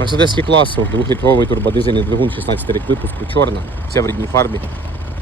Мерседес класу, 2-літровий турбодизельний двигун, 16 рік випуску, чорна, вся в рідній фарбі,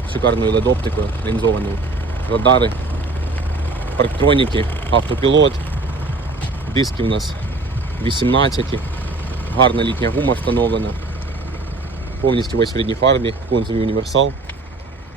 з шикарною LED-оптикою, лінзованою, радари, парктроніки, автопілот, диски в нас 18, гарна літня гума встановлена, повністю весь в рідній фарбі, кунзовий універсал,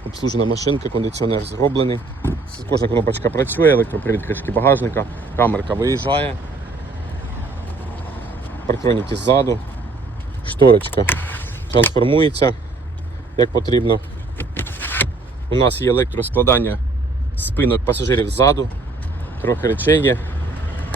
обслужена машинка, кондиціонер зроблений. Кожна кнопочка працює, електропривід кришки багажника, камерка виїжджає парктроніки ззаду, шторочка трансформується як потрібно. У нас є електроскладання спинок пасажирів ззаду, трохи речей є.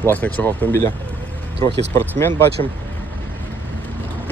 Власник цього автомобіля. Трохи спортсмен бачимо.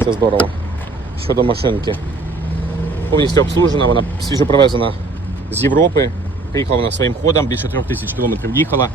Це здорово. Щодо машинки. Повністю обслужена, вона свіжо привезена з Європи. Приїхала вона своїм ходом, більше трьох тисяч кілометрів їхала.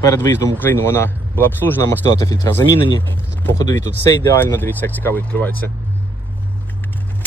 Перед виїздом в Україну вона була обслужена, мастила та фільтра замінені. По ходові тут все ідеально, дивіться, як цікаво відкривається.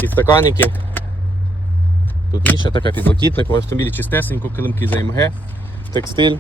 Підстаканники. Тут ніша така підлокітник, в автомобілі чистесенько, килимки за МГ, текстиль.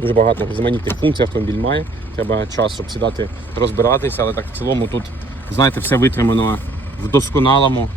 Дуже багато різноманітних функцій автомобіль має. Треба час, щоб сідати, розбиратися, але так в цілому тут, знаєте, все витримано в досконалому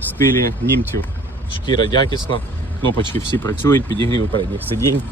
стилі німців. Шкіра якісна, кнопочки всі працюють, підігрів передніх сидінь.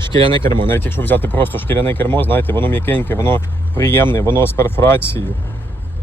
Шкіряне кермо. Навіть якщо взяти просто шкіряне кермо, знаєте, воно м'якеньке, воно приємне, воно з перфорацією.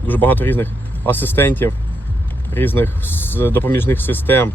Дуже багато різних асистентів, різних допоміжних систем.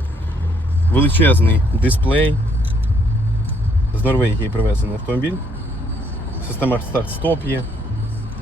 Величезний дисплей. З Норвегії привезений автомобіль. Система старт-стоп є.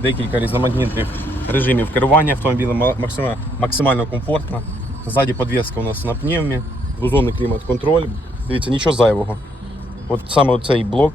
Декілька різноманітних режимів керування автомобілем, ма- максимально комфортно. Ззаді підвіска у нас на пневмі, двозонний клімат-контроль. Дивіться, нічого зайвого. От саме цей блок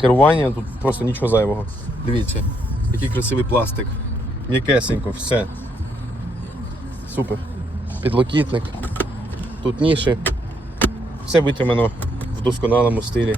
керування, тут просто нічого зайвого. Дивіться, який красивий пластик. М'якесенько, все. Супер. Підлокітник. Тут ніші. Все витримано в досконалому стилі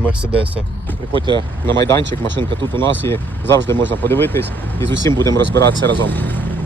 Мерседеса. Приходьте на майданчик, машинка тут у нас є, завжди можна подивитись і з усім будемо розбиратися разом.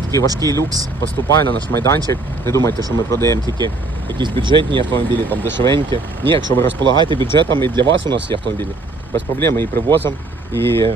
Такий важкий люкс поступає на наш майданчик. Не думайте, що ми продаємо тільки якісь бюджетні автомобілі, там дешевенькі. Ні, якщо ви розполагаєте бюджетом, і для вас у нас є автомобілі, без проблем і привозимо, і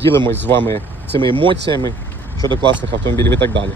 ділимось з вами цими емоціями щодо класних автомобілів і так далі.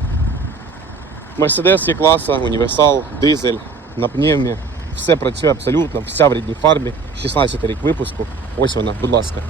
Мерседес є класа, універсал, дизель, на пневмі. Все працює абсолютно, вся в рідній фарбі, 16 рік випуску. Ось вона, будь ласка.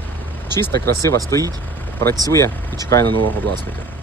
Чиста, красива, стоїть, працює і чекає на нового власника.